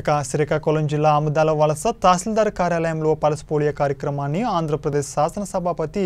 ఇక శ్రీకాకుళం జిల్లా ఆముదాల వలస తహసీల్దార్ కార్యాలయంలో పల్స్ పోలియో కార్యక్రమాన్ని ఆంధ్రప్రదేశ్ శాసనసభాపతి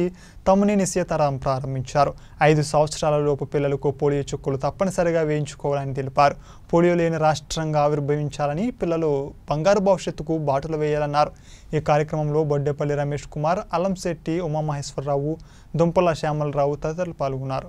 తమ్మినేని సీతారాం ప్రారంభించారు. ఐదు సంవత్సరాల లోపు పిల్లలకు పోలియో చుక్కలు తప్పనిసరిగా వేయించుకోవాలని తెలిపారు. పోలియో లేని రాష్ట్రంగా ఆవిర్భవించాలని పిల్లలు బంగారు భవిష్యత్తుకు బాటలు వేయాలన్నారు. ఈ కార్యక్రమంలో బొడ్డేపల్లి రమేష్ కుమార్ అలంశెట్టి ఉమామహేశ్వరరావు దుంపల శ్యామలరావు తదితరులు పాల్గొన్నారు.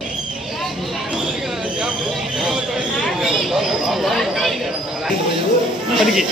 Pergi.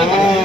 Ah.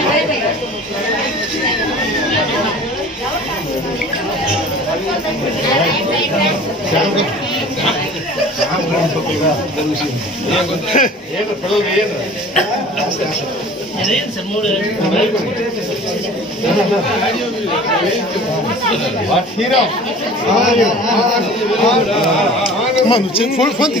Mano, foi quanto?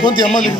Quanto é, mano?